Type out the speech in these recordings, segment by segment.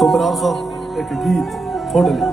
ਸੁਬਰਾਰ ਸਾਹਿਬ, ਇੱਕ ਗੀਤ ਤੁਹਾਡੇ ਲਈ।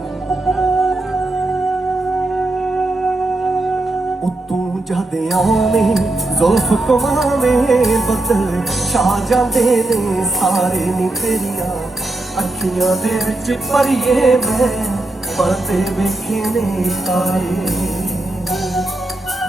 ਉਤੋਂ ਜਦੇ ਆਵੇਂ ਜ਼ੁਲਫ ਕਮਾਵੇਂ ਬਦਲ ਛਾ ਜਾਂਦੇ ਨੇ ਸਾਰੇ ਨੀ ਤੇਰੀਆਂ ਅੱਖੀਆਂ ਦੇ ਵਿੱਚ ਭਰੀਏ ਮੈਂ, ਪਰਦੇ ਵੇਖੇ ਨੇ ਤਾਰੇ।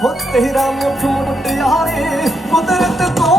ਹੋ ਤੇਰਾ ਮੁੱਠ ਮੁਟਿਆਰੇ ਕੁਦਰਤ ਤੋਂ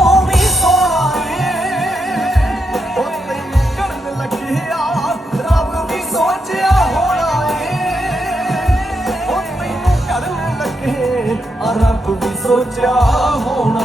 ਸੋਚਿਆ ਹੋਣਾ।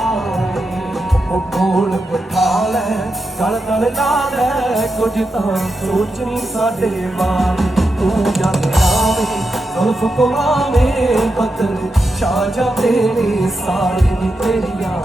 ਏ ਉਹ ਕੋਲ ਬਿਠਾ ਲੈ ਗਲ ਨਾਲ ਲਾ ਲੈ, ਕੁਝ ਤਾਂ ਸੋਚਣੀ ਸਾਡੇ ਵਾਂਗ ਤੂੰ ਜਦ ਆਵੇਂ, ਜ਼ੁਲਫ ਕਮਾਵੇਂ ਬਦਲ ਛਾ ਜਾਂਦੇ ਨੇ ਸਾਰੇ ਨੀ ਤੇਰੀਆਂ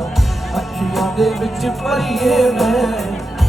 ਅੱਖੀਆਂ ਦੇ ਵਿੱਚ ਭਰੀਏ ਮੈਂ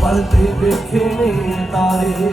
ਪਲਦੇ ਵੇਖੇ ਨੇ ਤਾਰੇ।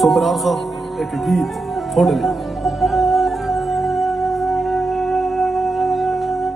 ਸੁਬਰਾਰ ਸਾਹਿਬ, ਇੱਕ ਗੀਤ ਤੁਹਾਡੇ ਲਈ।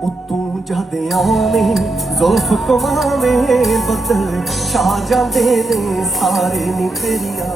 ਉਤੋਂ ਜਦੇ ਆਵੇਂ ਜ਼ੁਲਫ ਕਮਾਵੇਂ ਬਦਲ ਛਾ ਜਾਂਦੇ ਨੇ ਸਾਰੇ ਨੀ ਤੇਰੀਆਂ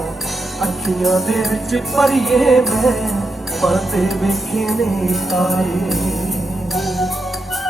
ਅੱਖੀਆਂ ਦੇ ਵਿੱਚ ਭਰੀਏ ਮੈਂ, ਪਰਦੇ ਵੇਖੇ ਨੇ ਤਾਰੇ।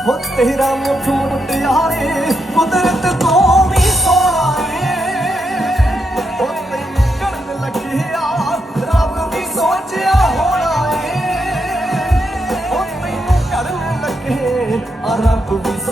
ਹੋ ਤੇਰਾ ਮੁੱਠ ਮੁਟਿਆਰੇ ਕੁਦਰਤ ਤੋਂ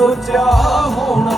ਸੋਚਿਆ ਹੋਣਾ।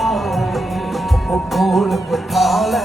ਉਹ ਕੋਲ ਬਿਠਾ ਲੈ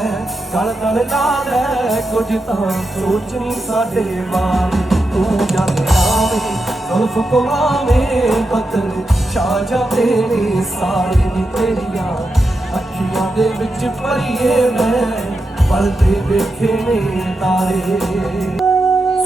ਗਲ ਨਾਲ ਲਾ ਲੈ, ਕੁਝ ਤਾਂ ਸੋਚ ਸਾਡੇ ਵਾਂਗ ਤੂੰ ਜਦ ਆਵੇਂ, ਜ਼ੁਲਫ ਕਮਾਵੇਂ ਬਦਲ ਛਾ ਜਾਂਦੇ ਨੇ ਸਾਰੇ ਨੀ ਤੇਰੀਆਂ। ਅੱਖੀਆਂ ਦੇ ਵਿੱਚ ਭਰੀਏ ਮੈਂ ਪਲਦੇ ਵੇਖੇ ਨੇ ਤਾਰੇ।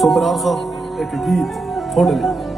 ਸੁਬਰਾਰ ਸਾਹਿਬ, ਇੱਕ ਗੀਤ ਤੁਹਾਡੇ ਲਈ।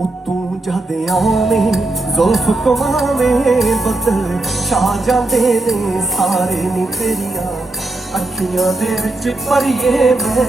ਉਤੋਂ ਜਦੇ ਆਵੇਂ ਜ਼ੁਲਫ ਕਮਾਵੇਂ ਬਦਲ ਛਾ ਜਾਂਦੇ ਨੇ ਸਾਰੇ ਨੀ ਤੇਰੀਆਂ ਅੱਖੀਆਂ ਦੇ ਵਿੱਚ ਭਰੀਏ ਮੈਂ,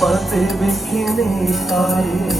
ਪਰਦੇ ਵੇਖੇ ਨੇ ਤਾਰੇ।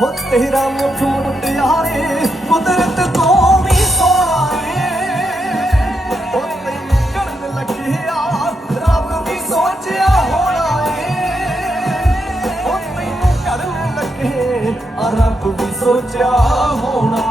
ਹੋ ਤੇਰਾ ਮੁੱਠ ਮੁਟਿਆਰੇ ਕੁਦਰਤ ਵੀ ਹੋਣਾ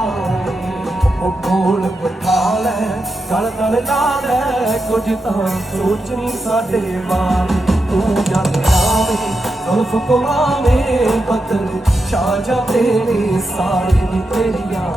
ਉਹ ਕੋਲ ਬਿਠਾ ਲੈ ਗਲ ਨਾਲ ਲਾ ਲੈ, ਕੁਝ ਤਾਂ ਸੋਚਣੀ ਸਾਡੇ ਵਾਂਗ ਤੂੰ ਜਦ ਆਵੇਂ, ਜ਼ੁਲਫ ਕਮਾਵੇਂ ਬਦਲ ਛਾ ਜਾਂਦੇ ਨੇ ਸਾਰੇ ਨੀ ਤੇਰੀਆਂ।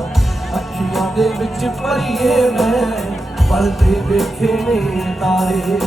ਅੱਖੀਆਂ ਦੇ ਵਿੱਚ ਭਰੀਏ ਮੈਂ ਪਲਦੇ ਵੇਖੇ ਨੇ ਤਾਰੇ।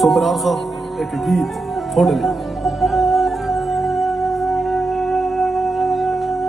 ਸੁਬਰਾਰ ਸਾਹਿਬ, ਇੱਕ ਗੀਤ ਤੁਹਾਡੇ ਲਈ।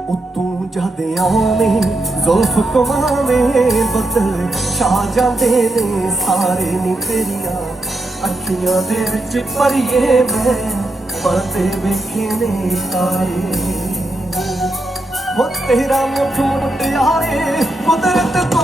ਉਤੋਂ ਜਦੇ ਆਵੇਂ ਜ਼ੁਲਫ ਕਮਾਵੇਂ ਬਦਲ ਛਾ ਜਾਂਦੇ ਨੇ ਸਾਰੇ ਨੀ ਤੇਰੀਆਂ ਅੱਖੀਆਂ ਦੇ ਵਿੱਚ ਭਰੀਏ ਮੈਂ, ਪਰਦੇ ਵੇਖੇ ਨੇ ਤਾਰੇ। ਹੋ ਤੇਰਾ ਮੁੱਠ ਮੁਟਿਆਰੇ ਕੁਦਰਤ ਤੋਂ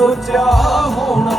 ਸੋਚਿਆ ਹੋਣਾ।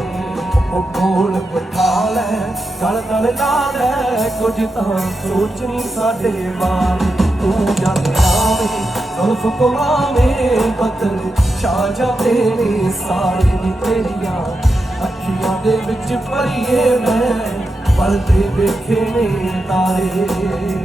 ਏ ਉਹ ਕੋਲ ਬਿਠਾ ਲੈ ਗਲ ਨਾਲ ਲਾ ਲੈ, ਕੁਝ ਤਾਂ ਸੋਚ ਸਾਡੇ ਵਾਂਗ ਤੂੰ ਜਦ ਆਵੇਂ, ਜ਼ੁਲਫ ਕਮਾਵੇਂ ਬਦਲ ਛਾ ਜਾਵੇ ਨੇ ਸਾਰੇ ਨੀ ਤੇਰੀਆਂ। ਅੱਖੀਆਂ ਦੇ ਵਿੱਚ ਭਰੀਏ ਮੈਂ ਪਲਦੇ ਵੇਖੇ ਨੇ ਤਾਰੇ।